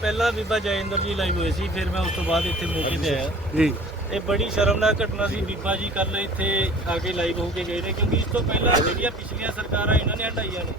ਪਹਿਲਾਂ ਬੀਬਾ ਜੈਇੰਦਰ ਜੀ ਲਾਈਵ ਹੋਏ ਸੀ ਫਿਰ ਮੈਂ ਉਸ ਤੋਂ ਬਾਅਦ ਇੱਥੇ ਮੌਕੇ ਤੇ ਆਇਆ। ਜੀ। ਇਹ ਬੜੀ ਸ਼ਰਮਨਾਕ ਘਟਨਾ ਸੀ ਬੀਬਾ ਜੀ ਕੱਲ ਇੱਥੇ ਆ ਕੇ ਲਾਈਵ ਹੋ ਕੇ ਗਏ ਨੇ ਕਿਉਂਕਿ ਇਸ ਤੋਂ ਪਹਿਲਾਂ ਜਿਹੜੀਆਂ ਪਿਛਲੀਆਂ ਸਰਕਾਰਾਂ ਇਹਨਾਂ ਨੇ ਹਟਾਈਆਂ ਨੇ।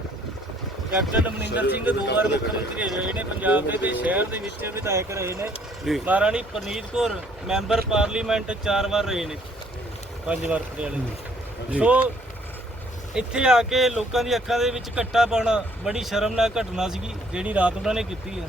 ਕੈਪਟਨ ਅਮਰਿੰਦਰ ਸਿੰਘ ਦੋ ਵਾਰ ਮੁੱਖ ਮੰਤਰੀ ਰਹੇ ਨੇ ਪੰਜਾਬ ਦੇ ਤੇ ਸ਼ਹਿਰ ਦੇ ਵਿੱਚ ਵਿਧਾਇਕ ਰਹੇ ਨੇ। ਮਹਾਰਾਣੀ ਪ੍ਰਨੀਤ ਕੌਰ ਮੈਂਬਰ ਪਾਰਲੀਮੈਂਟ ਚਾਰ ਵਾਰ ਰਹੇ ਨੇ ਪੰਜ ਵਾਰ ਪਟਿਆਲੇ ਦੇ। ਸੋ ਇੱਥੇ ਆ ਕੇ ਲੋਕਾਂ ਦੀ ਅੱਖਾਂ ਦੇ ਵਿੱਚ ਘੱਟਾ ਪਾਉਣਾ ਬੜੀ ਸ਼ਰਮਨਾਕ ਘਟਨਾ ਸੀਗੀ, ਜਿਹੜੀ ਰਾਤ ਉਹਨਾਂ ਨੇ ਕੀਤੀ ਹੈ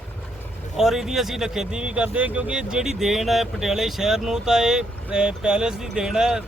ਔਰ ਇਹਦੀ ਅਸੀਂ ਨਖੇਦੀ ਵੀ ਕਰਦੇ ਹਾਂ, ਕਿਉਂਕਿ ਇਹ ਜਿਹੜੀ ਦੇਣ ਹੈ ਪਟਿਆਲੇ ਸ਼ਹਿਰ ਨੂੰ ਤਾਂ ਇਹ ਪੈਲੇਸ ਦੀ ਦੇਣ ਹੈ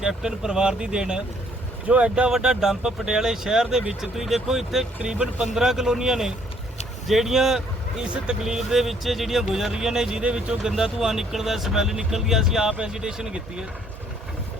ਕੈਪਟਨ ਪਰਿਵਾਰ ਦੀ ਦੇਣ ਹੈ ਜੋ ਐਡਾ ਵੱਡਾ ਡੰਪ ਪਟਿਆਲੇ ਸ਼ਹਿਰ ਦੇ ਵਿੱਚ, ਤੁਸੀਂ ਦੇਖੋ ਇੱਥੇ ਤਕਰੀਬਨ 15 ਕਲੋਨੀਆਂ ਨੇ, ਜਿਹੜੀਆਂ ਇਸ ਤਕਲੀਫ ਦੇ ਵਿੱਚ, ਜਿਹੜੀਆਂ ਗੁਜ਼ਰ ਰਹੀਆਂ ਨੇ, ਜਿਹਦੇ ਵਿੱਚੋਂ ਗੰਦਾ ਧੂਆਂ ਨਿਕਲਦਾ, ਸਮੈਲ ਨਿਕਲਦੀ ਹੈ ਅਸੀਂ ਆਪ ਐਜੀਟੇਸ਼ਨ ਕੀਤੀ ਹੈ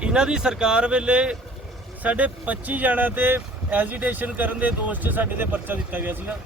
ਇਹਨਾਂ ਦੀ ਸਰਕਾਰ ਵੇਲੇ ਸਾਡੇ 25 ਜਣਾਂ ਤੇ ਐਜੀਟੇਸ਼ਨ ਕਰਨ ਦੇ ਦੋਸ਼ 'ਚ ਸਾਡੇ ਤੇ ਪਰਚਾ ਦਿੱਤਾ ਗਿਆ ਸੀਗਾ।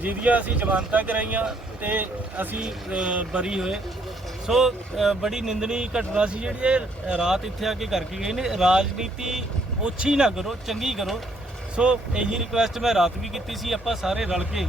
ਜਿਹਦੀਆਂ ਅਸੀਂ ਜ਼ਮਾਨਤਾਂ ਕਰਾਈਆਂ ਤੇ ਅਸੀਂ ਬਰੀ ਹੋਏ। ਸੋ ਬੜੀ ਨਿੰਦਣੀ ਘਟਨਾ ਸੀ ਜਿਹੜੀ ਇਹ ਰਾਤ ਇੱਥੇ ਆ ਕੇ ਕਰਕੇ ਗਏ ਨੇ। ਰਾਜਨੀਤੀ ਓਛੀ ਨਾ ਕਰੋ, ਚੰਗੀ ਕਰੋ। ਸੋ, ਇਹੀ ਰਿਕੁਐਸਟ ਮੈਂ ਰਾਤ ਵੀ ਕੀਤੀ ਸੀ, ਆਪਾਂ ਸਾਰੇ ਰਲ ਕੇ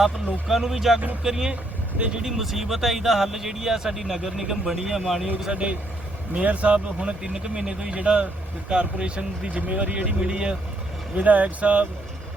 ਆਪ ਲੋਕਾਂ ਨੂੰ ਵੀ ਜਾਗਰੂਕ ਕਰੀਏ ਤੇ ਜਿਹੜੀ ਮੁਸੀਬਤ ਹੈ ਇਹਦਾ ਹੱਲ ਜਿਹੜੀ ਆ ਸਾਡੀ ਨਗਰ ਨਿਗਮ ਬਣੀ ਹੈ ਮਾਣਯੋਗ ਸਾਡੇ ਮੇਅਰ ਸਾਹਿਬ, ਹੁਣ 3 ਕੁ ਮਹੀਨੇ ਤੋਂ ਹੀ ਜਿਹੜਾ ਕਾਰਪੋਰੇਸ਼ਨ ਦੀ ਜ਼ਿੰਮੇਵਾਰੀ ਜਿਹੜੀ ਮਿਲੀ ਹੈ, ਵਿਧਾਇਕ ਸਾਹਿਬ,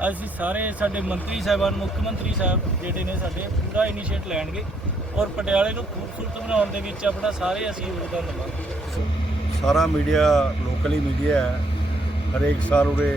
ਅਸੀਂ ਸਾਰੇ ਸਾਡੇ ਮੰਤਰੀ ਸਾਹਿਬਾਨ, ਮੁੱਖ ਮੰਤਰੀ ਸਾਹਿਬ ਜਿਹੜੇ ਨੇ ਸਾਡੇ, ਪੂਰਾ ਇਨੀਸ਼ੀਏਟ ਲੈਣਗੇ ਔਰ ਪਟਿਆਲੇ ਨੂੰ ਖੂਬਸੂਰਤ ਬਣਾਉਣ ਦੇ ਵਿੱਚ ਆਪਣਾ ਸਾਰੇ ਅਸੀਂ ਯੋਗਦਾਨ ਦੇਵਾਂਗੇ। ਸਾਰਾ ਮੀਡੀਆ ਲੋਕਲੀ ਮੀਡੀਆ ਹੈ, ਹਰੇਕ ਸਾਲ ਉਰੇ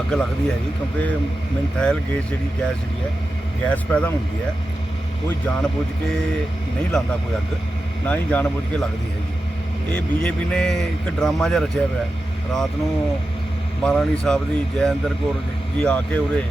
ਅੱਗ ਲੱਗਦੀ ਹੈਗੀ ਕਿਉਂਕਿ ਮਿੰਥਾਇਲ ਗੈਸ ਜਿਹੜੀ ਗੈਸ ਜਿਹੜੀ ਹੈ, ਗੈਸ ਪੈਦਾ ਹੁੰਦੀ ਹੈ, ਕੋਈ ਜਾਣ ਬੁੱਝ ਕੇ ਨਹੀਂ ਲਾਉਂਦਾ ਕੋਈ ਅੱਗ। ਨਾ ਹੀ ਜਾਣਬੁੱਝ ਕੇ ਲੱਗਦੀ ਹੈਗੀ। ਇਹ ਬੀਜੇਪੀ ਨੇ ਇੱਕ ਡਰਾਮਾ ਜਿਹਾ ਰਚਿਆ ਹੋਇਆ ਰਾਤ ਨੂੰ ਮਹਾਰਾਣੀ ਸਾਹਿਬ ਦੀ ਜੈਇੰਦਰ ਕੌਰ ਜੀ ਆ ਕੇ ਉਰੇ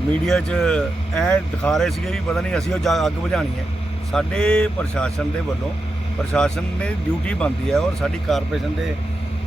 ਮੀਡੀਆ 'ਚ ਐ ਦਿਖਾ ਰਹੇ ਸੀਗੇ ਵੀ ਪਤਾ ਨਹੀਂ ਅਸੀਂ ਉਹ ਜਾ- ਅੱਗ ਬੁਝਾਣੀ ਹੈ। ਸਾਡੇ ਪ੍ਰਸ਼ਾਸਨ ਦੇ ਵੱਲੋਂ ਪ੍ਰਸ਼ਾਸਨ ਨੇ ਡਿਊਟੀ ਬੰਦੀ ਹੈ ਔਰ ਸਾਡੀ ਕਾਰਪੋਰੇਸ਼ਨ ਦੇ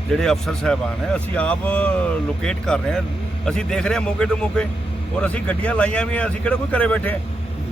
ਜਿਹੜੇ ਅਫਸਰ ਸਾਹਿਬਾਨ ਹੈ, ਅਸੀਂ ਆਪ ਲੋਕੇਟ ਕਰ ਰਹੇ ਹਾਂ। ਅਸੀਂ ਦੇਖ ਰਹੇ ਹਾਂ ਮੌਕੇ ਤੋਂ ਮੌਕੇ ਔਰ ਅਸੀਂ ਗੱਡੀਆਂ ਲਾਈਆਂ ਵੀ ਹੈ, ਅਸੀਂ ਕਿਹੜਾ ਕੋਈ ਘਰੇ ਬੈਠੇ ਹਾਂ।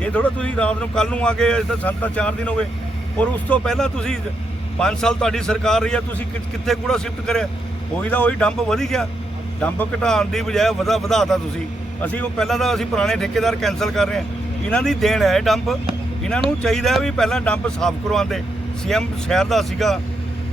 ਇਹ ਥੋੜਾ ਤੁਸੀਂ ਰਾਤ ਨੂੰ ਕੱਲ ਨੂੰ ਆ ਕੇ ਤਾਂ ਸਾਨੂੰ ਤਾਂ 4 ਦਿਨ ਹੋ ਗਏ। ਔਰ ਉਸ ਤੋਂ ਪਹਿਲਾਂ ਤੁਸੀਂ 5 ਸਾਲ ਤੁਹਾਡੀ ਸਰਕਾਰ ਰਹੀ ਹੈ, ਤੁਸੀਂ ਕਿ- ਕਿੱਥੇ ਕੂੜਾ ਸ਼ਿਫਟ ਕਰਿਆ? ਉਹੀ ਦਾ ਉਹੀ ਡੰਪ ਵਧੀ ਗਿਆ। ਡੰਪ ਘਟਾਉਣ ਦੀ ਬਜਾਏ ਵਧਾ ਵਧਾਤਾ ਤੁਸੀਂ। ਅਸੀਂ ਉਹ ਪਹਿਲਾਂ ਤਾਂ ਅਸੀਂ ਪੁਰਾਣੇ ਠੇਕੇਦਾਰ ਕੈਨਸਲ ਕਰ ਰਹੇ ਹਾਂ। ਇਹਨਾਂ ਦੀ ਦੇਣ ਹੈ ਇਹ ਡੰਪ। ਇਹਨਾਂ ਨੂੰ ਚਾਹੀਦਾ ਵੀ ਪਹਿਲਾਂ ਡੰਪ ਸਾਫ਼ ਕਰਵਾਉਂਦੇ ਸੀਐਮ ਸ਼ਹਿਰ ਦਾ ਸੀਗਾ,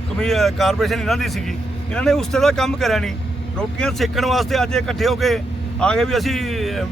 ਕਮੀ ਕਾਰਪੋਰੇਸ਼ਨ ਇਹਨਾਂ ਦੀ ਸੀਗੀ। ਇਹਨਾਂ ਨੇ ਉਸ ਤਰ੍ਹਾਂ ਦਾ ਕੰਮ ਕਰਿਆ ਨਹੀਂ। ਰੋਟੀਆਂ ਸੇਕਣ ਵਾਸਤੇ ਅੱਜ ਇਕੱਠੇ ਹੋ ਕੇ ਆ ਗਏ ਵੀ ਅਸੀਂ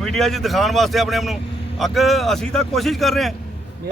ਮੀਡੀਆ 'ਚ ਦਿਖਾਉਣ ਵਾਸਤੇ ਆਪਣੇ ਆਪ ਨੂੰ। ਅੱਗ ਅਸੀਂ ਤਾਂ ਕੋਸ਼ਿਸ਼ ਕਰ ਰਹੇ ਹਾਂ।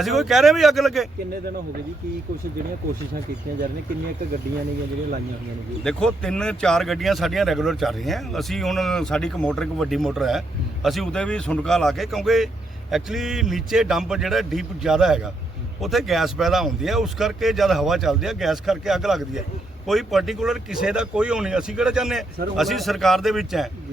ਅਸੀਂ ਕੋਈ ਕਹਿ ਰਹੇ ਵੀ ਅੱਗ ਲੱਗੇ। ਕਿੰਨੇ ਦਿਨ ਹੋ ਗਏ ਜੀ? ਕੀ ਕੁਛ ਜਿਹੜੀਆਂ ਕੋਸ਼ਿਸ਼ਾਂ ਕੀਤੀਆਂ ਜਾ ਰਹੀਆਂ? ਕਿੰਨੀਆਂ ਕੁ ਗੱਡੀਆਂ ਨੇ ਜਿਹੜੀਆਂ ਲਾਈਆਂ ਹੋਈਆਂ ਨੇ ਜੀ? ਦੇਖੋ ਤਿੰਨ ਚਾਰ ਗੱਡੀਆਂ ਸਾਡੀਆਂ ਰੈਗੂਲਰ ਚੱਲ ਰਹੀਆਂ। ਅਸੀਂ ਹੁਣ ਸਾਡੀ ਇੱਕ ਮੋਟਰ ਇੱਕ ਵੱਡੀ ਮੋਟਰ ਹੈ। ਅਸੀਂ ਉਹਦੇ ਵੀ ਸੁੰਡਕਾ ਲਾ ਕੇ ਕਿਉਂਕਿ ਐਕਚੁਅਲੀ ਨੀਚੇ ਡੰਪ ਜਿਹੜਾ ਡੀਪ ਜ਼ਿਆਦਾ ਹੈਗਾ ਉੱਥੇ ਗੈਸ ਪੈਦਾ ਹੁੰਦੀ ਹੈ। ਉਸ ਕਰਕੇ ਜਦ ਹਵਾ ਚੱਲਦੀ ਹੈ ਗੈਸ ਕਰਕੇ ਅੱਗ ਲੱਗਦੀ ਹੈ। ਕੋਈ ਪਾਰਟਿਕੂਲਰ ਕਿਸੇ ਦਾ ਕੋਈ ਨਹੀਂ। ਅਸੀਂ ਕਿਹੜਾ ਚਾਹੁੰਦੇ ਅਸੀਂ ਸਰਕਾਰ ਦੇ ਵਿੱਚ ਹੈ।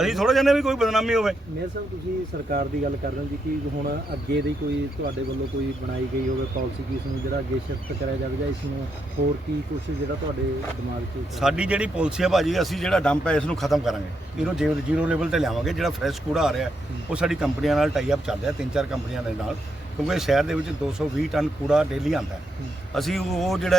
ਅਸੀਂ ਥੋੜਾ ਚਾਹੁੰਦੇ ਵੀ ਕੋਈ ਬਦਨਾਮੀ ਹੋਵੇ। ਮੇਅਰ ਸਾਹਿਬ ਤੁਸੀਂ ਸਰਕਾਰ ਦੀ ਗੱਲ ਕਰ ਰਹੇ ਹੋ ਜੀ ਕਿ ਹੁਣ ਅੱਗੇ ਦੀ ਕੋਈ ਤੁਹਾਡੇ ਵੱਲੋਂ ਕੋਈ ਬਣਾਈ ਗਈ ਹੋਵੇ ਪਾਲਿਸੀ ਕਿ ਇਸ ਨੂੰ ਜਿਹੜਾ ਅੱਗੇ ਸ਼ਿਫਟ ਕਰਿਆ ਜਾਵੇ ਜਾਂ ਇਸ ਨੂੰ ਹੋਰ ਕੀ ਕੁਛ ਜਿਹੜਾ ਤੁਹਾਡੇ ਦਿਮਾਗ 'ਚ ਸਾਡੀ ਜਿਹੜੀ ਪਾਲਿਸੀ ਹੈ ਭਾਜੀ ਅਸੀਂ ਜਿਹੜਾ ਡੰਪ ਹੈ ਇਸ ਨੂੰ ਖਤਮ ਕਰਾਂਗੇ। ਇਹਨੂੰ ਜ਼ੀਰੋ ਲੈਵਲ ਤੇ ਲਿਆਵਾਂਗੇ ਜਿਹੜਾ ਫਰੈਸ਼ ਕੂੜਾ ਆ ਰਿਹਾ ਉਹ ਸਾਡੀ ਕੰਪਨੀਆਂ ਨਾਲ ਟਾਈ ਅਪ ਚੱਲ ਰਿਹਾ ਤਿੰਨ ਚਾਰ ਕੰਪਨੀਆਂ ਦੇ ਨਾਲ। ਕਿਉਂਕਿ ਸ਼ਹਿਰ ਦੇ ਵਿੱਚ 220 ਟਨ ਕੂੜਾ ਡੇਲੀ ਆਉਂਦਾ ਹੈ। ਅਸੀਂ ਉਹ ਜਿਹੜਾ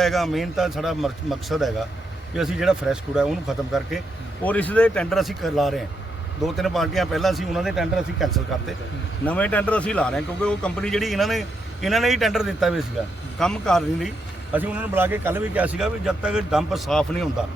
ਹੈਗਾ ਮੇਨ ਤਾਂ ਸਾਡਾ ਮਕਸਦ ਹੈਗਾ ਕਿ ਅਸੀਂ ਜਿਹੜਾ ਫਰੈਸ਼ ਕੂੜਾ ਉਹਨੂੰ ਖਤਮ ਕਰਕੇ ਔਰ ਇਸ ਦੇ ਟੈਂਡਰ ਅਸੀਂ ਕਰ ਲਾ ਰਹੇ ਹਾਂ। ਦੋ ਤਿੰਨ ਪਾਰਟੀਆਂ ਪਹਿਲਾਂ ਸੀ ਉਹਨਾਂ ਦੇ ਟੈਂਡਰ ਅਸੀਂ ਕੈਨਸਲ ਕਰਤੇ। ਨਵੇਂ ਟੈਂਡਰ ਅਸੀਂ ਲਾ ਰਹੇ ਹਾਂ ਕਿਉਂਕਿ ਉਹ ਕੰਪਨੀ ਜਿਹੜੀ ਇਹਨਾਂ ਨੇ ਇਹਨਾਂ ਨੇ ਹੀ ਟੈਂਡਰ ਦਿੱਤਾ ਵੀ ਸੀਗਾ। ਕੰਮ ਕਰ ਨਹੀਂ ਰਹੀ। ਅਸੀਂ ਉਹਨਾਂ ਨੂੰ ਬੁਲਾ ਕੇ ਕੱਲ ਵੀ ਕਿਹਾ ਸੀਗਾ ਵੀ ਜਦ ਤੱਕ ਡੰਪ ਸਾਫ਼ ਨਹੀਂ ਹੁੰਦਾ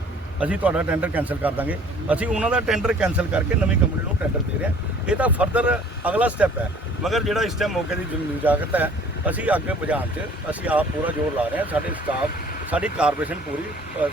ਅਸੀਂ ਤੁਹਾਡਾ ਟੈਂਡਰ ਕੈਨਸਲ ਕਰ ਦਾਂਗੇ। ਅਸੀਂ ਉਹਨਾਂ ਦਾ ਟੈਂਡਰ ਕੈਨਸਲ ਕਰਕੇ ਨਵੀਂ ਕੰਪਨੀ ਨੂੰ ਟੈਂਡਰ ਦੇ ਰਹੇ ਹਾਂ। ਇਹ ਤਾਂ ਫਰਦਰ ਅਗਲਾ ਸਟੈਪ ਹੈ। ਮਗਰ ਜਿਹੜਾ ਇਸ ਟਾਈਮ ਮੌਕੇ ਦੀ ਜ਼ਮੀਨ ਜਾਗਤ ਹੈ, ਅਸੀਂ ਅੱਗੇ ਬੁਝਾਉਣ 'ਚ ਅਸੀਂ ਆਪ ਪੂਰਾ ਜ਼ੋਰ ਲਾ ਰਹੇ ਹਾਂ। ਸਾਡੇ ਸਟਾਫ ਸਾਡੀ ਕਾਰਪੋਰੇਸ਼ਨ ਪੂਰੀ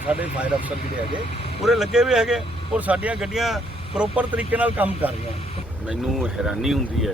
ਸਾਡੇ ਫਾਇਰ ਅਫਸਰ ਜਿਹੜੇ ਹੈਗੇ, ਪੂਰੇ ਲੱਗੇ ਹੋਏ ਹੈਗੇ ਔਰ ਸਾਡੀਆਂ ਗੱਡੀਆਂ ਪ੍ਰੋਪਰ ਤਰੀਕੇ ਨਾਲ ਕੰਮ ਕਰ ਰਹੀਆਂ। ਮੈਨੂੰ ਹੈਰਾਨੀ ਹੁੰਦੀ ਹੈ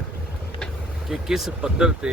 ਕਿ ਕਿਸ ਪੱਧਰ ਤੇ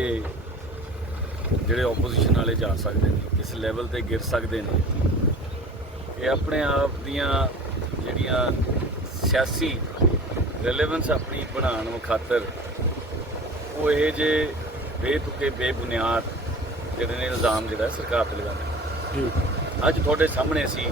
ਜਿਹੜੇ ਆਪੋਜੀਸ਼ਨ ਵਾਲੇ ਜਾ ਸਕਦੇ ਨੇ, ਕਿਸ ਲੈਵਲ ਤੇ ਗਿਰ ਸਕਦੇ ਨੇ। ਇਹ ਆਪਣੇ ਆਪ ਦੀਆਂ ਜਿਹੜੀਆਂ ਸਿਆਸੀ ਰੈਲੇਵੈਂਸ ਆਪਣੀ ਬਣਾਉਣ ਖਾਤਰ ਉਹ ਇਹ ਜੇ ਬੇਤੁਕੇ ਬੇਬੁਨਿਆਦ ਜਿਹੜੇ ਨੇ ਇਲਜ਼ਾਮ ਜਿਹੜਾ ਸਰਕਾਰ ਤੇ ਲਗਾਉਂਦੇ ਅੱਜ ਤੁਹਾਡੇ ਸਾਹਮਣੇ ਅਸੀਂ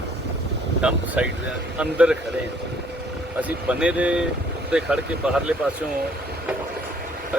ਡੰਪ ਸਾਈਟ ਦੇ ਅੰਦਰ ਖੜੇ ਅਸੀਂ ਬੰਨੇ ਦੇ ਉੱਤੇ ਖੜ ਕੇ ਬਾਹਰਲੇ ਪਾਸਿਓਂ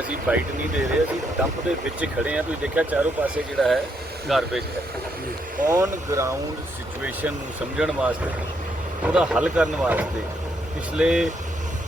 ਅਸੀਂ ਬਾਈਟ ਨਹੀਂ ਦੇ ਰਹੇ, ਅਸੀਂ ਡੰਪ ਦੇ ਵਿੱਚ ਖੜੇ ਹਾਂ। ਤੁਸੀਂ ਦੇਖਿਆ ਚਾਰੋਂ ਪਾਸੇ ਜਿਹੜਾ ਹੈ ਗਾਰਬੇਜ ਹੈ। ਔਨ ਗਰਾਊਂਡ ਸਿਚੁਏਸ਼ਨ ਨੂੰ ਸਮਝਣ ਵਾਸਤੇ, ਉਹਦਾ ਹੱਲ ਕਰਨ ਵਾਸਤੇ ਪਿਛਲੇ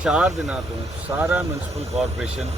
4 ਦਿਨਾਂ ਤੋਂ ਸਾਰਾ ਮਿਊਨਿਸਪਲ ਕਾਰਪੋਰੇਸ਼ਨ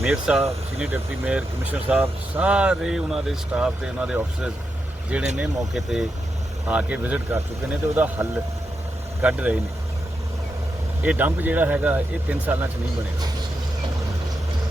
ਮੇਅਰ ਸਾਹਿਬ ਸੀਨੀਅਰ ਡਿਪਟੀ ਮੇਅਰ ਕਮਿਸ਼ਨਰ ਸਾਹਿਬ, ਸਾਰੇ ਉਹਨਾਂ ਦੇ ਸਟਾਫ ਤੇ ਉਹਨਾਂ ਦੇ ਆਫਿਸਰਸ ਜਿਹੜੇ ਨੇ ਮੌਕੇ ਤੇ ਆ ਕੇ ਵਿਜ਼ਿਟ ਕਰ ਚੁੱਕੇ ਨੇ ਤੇ ਉਹਦਾ ਹੱਲ ਕੱਢ ਰਹੇ ਨੇ। ਇਹ ਡੰਪ ਜਿਹੜਾ ਹੈਗਾ, ਇਹ 3 ਸਾਲਾਂ 'ਚ ਨਹੀਂ ਬਣੇਗਾ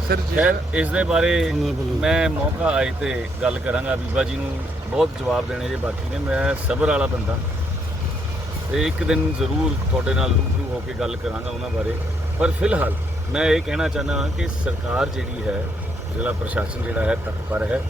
ਖੈਰ ਇਸ ਦੇ ਬਾਰੇ ਮੈਂ ਮੌਕਾ ਆਏ ਤੇ ਗੱਲ ਕਰਾਂਗਾ। ਬੀਬਾ ਜੀ ਨੂੰ ਬਹੁਤ ਜਵਾਬ ਦੇਣੇ ਜੇ ਬਾਕੀ ਨੇ। ਮੈਂ ਸਬਰ ਵਾਲਾ ਬੰਦਾ। ਤੇ ਇੱਕ ਦਿਨ ਜ਼ਰੂਰ ਤੁਹਾਡੇ ਨਾਲ ਰੂਬਰੂ ਹੋ ਕੇ ਗੱਲ ਕਰਾਂਗਾ ਉਹਨਾਂ ਬਾਰੇ। ਪਰ ਫਿਲਹਾਲ ਮੈਂ ਇਹ ਕਹਿਣਾ ਚਾਹੁੰਦਾ ਹਾਂ ਕਿ ਸਰਕਾਰ ਜਿਹੜੀ ਹੈ ਜ਼ਿਲ੍ਹਾ ਪ੍ਰਸ਼ਾਸਨ ਜਿਹੜਾ ਹੈ ਤਤਪਰ ਹੈ।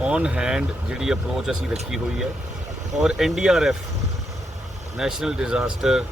ਔਨ ਹੈਂਡ ਜਿਹੜੀ ਅਪਰੋਚ ਅਸੀਂ ਰੱਖੀ ਹੋਈ ਹੈ। ਔਰ ਐਨਡੀਆਰਐਫ ਨੈਸ਼ਨਲ ਡਿਜ਼ਾਸਟਰ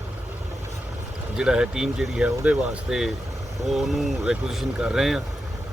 ਜਿਹੜਾ ਹੈ ਟੀਮ ਜਿਹੜੀ ਹੈ ਉਹਦੇ ਵਾਸਤੇ ਉਹ ਉਹਨੂੰ ਰੈਕੁਜੀਸ਼ਨ ਕਰ ਰਹੇ ਆ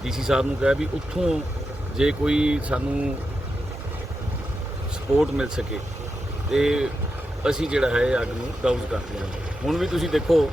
ਡੀਸੀ ਸਾਹਿਬ ਨੂੰ ਕਿਹਾ ਵੀ ਉੱਥੋਂ ਜੇ ਕੋਈ ਸਾਨੂੰ ਸਪੋਰਟ ਮਿਲ ਸਕੇ, ਤੇ ਅਸੀਂ ਜਿਹੜਾ ਹੈ ਅੱਗ ਨੂੰ ਡਾਊਜ਼ ਕਰ ਦਿਆਂਗੇ। ਹੁਣ ਵੀ ਤੁਸੀਂ ਦੇਖੋ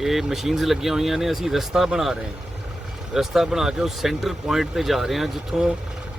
ਇਹ ਮਸ਼ੀਨਸ ਲੱਗੀਆਂ ਹੋਈਆਂ ਨੇ, ਅਸੀਂ ਰਸਤਾ ਬਣਾ ਰਹੇ ਹਾਂ। ਰਸਤਾ ਬਣਾ ਕੇ ਉਹ ਸੈਂਟਰ ਪੁਆਇੰਟ ਤੇ ਜਾ ਰਹੇ ਹਾਂ, ਜਿੱਥੋਂ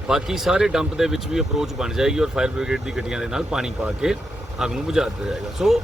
ਬਾਕੀ ਸਾਰੇ ਡੰਪ ਦੇ ਵਿੱਚ ਵੀ ਅਪਰੋਚ ਬਣ ਜਾਏਗੀ ਔਰ ਫਾਇਰ ਬ੍ਰਿਗੇਡ ਦੀ ਗੱਡੀਆਂ ਦੇ ਨਾਲ ਪਾਣੀ ਪਾ ਕੇ ਅੱਗ ਨੂੰ ਬੁਝਾ ਦਿੱਤਾ ਜਾਏਗਾ। ਸੋ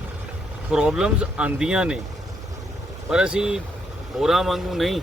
ਪ੍ਰੋਬਲਮਸ ਆਂਦੀਆਂ ਨੇ, ਪਰ ਅਸੀਂ ਹੋਰਾਂ ਵਾਂਗੂ ਨਹੀਂ।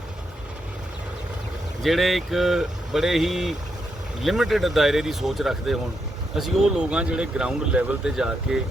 ਜਿਹੜੇ ਇੱਕ ਬੜੇ ਹੀ ਲਿਮਿਟਿਡ ਦਾਇਰੇ ਦੀ ਸੋਚ ਰੱਖਦੇ ਹੋਣ, ਅਸੀਂ ਉਹ ਲੋਕ ਹਾਂ ਜਿਹੜੇ ਗਰਾਊਂਡ ਲੈਵਲ ਤੇ ਜਾ ਕੇ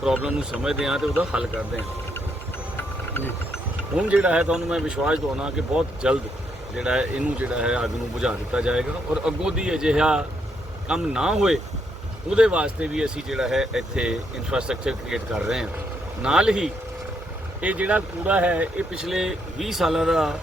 ਪ੍ਰੋਬਲਮ ਨੂੰ ਸਮਝਦੇ ਹਾਂ ਤੇ ਉਹਦਾ ਹੱਲ ਕਰਦੇ ਹਾਂ। ਹੁਣ ਜਿਹੜਾ ਹੈ ਤੁਹਾਨੂੰ ਮੈਂ ਵਿਸ਼ਵਾਸ ਦਿਵਾਉਣਾ ਕਿ ਬਹੁਤ ਜਲਦ ਜਿਹੜਾ ਹੈ, ਇਹਨੂੰ ਜਿਹੜਾ ਹੈ ਅੱਗ ਨੂੰ ਬੁਝਾ ਦਿੱਤਾ ਜਾਏਗਾ ਔਰ ਅੱਗੋਂ ਦੀ ਅਜਿਹਾ ਕੰਮ ਨਾ ਹੋਏ, ਉਹਦੇ ਵਾਸਤੇ ਵੀ ਅਸੀਂ ਜਿਹੜਾ ਹੈ ਇੱਥੇ ਇਨਫਰਾਸਟ੍ਰਕਚਰ ਕ੍ਰੀਏਟ ਕਰ ਰਹੇ ਹਾਂ। ਨਾਲ ਹੀ ਇਹ ਜਿਹੜਾ ਕੂੜਾ ਹੈ, ਇਹ ਪਿਛਲੇ 20 ਸਾਲਾਂ ਦਾ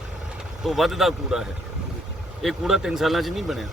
ਤੋਂ ਵੱਧ ਦਾ ਕੂੜਾ ਹੈ। ਇਹ ਕੂੜਾ 3 ਸਾਲਾਂ 'ਚ ਨਹੀਂ ਬਣਿਆ।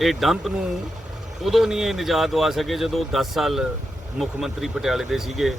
ਇਹ ਡੰਪ ਨੂੰ ਉਦੋਂ ਨਹੀਂ ਇਹ ਨਿਜਾਤ ਦਵਾ ਸਕੇ ਜਦੋਂ 10 ਸਾਲ ਮੁੱਖ ਮੰਤਰੀ ਪਟਿਆਲੇ ਦੇ ਸੀਗੇ।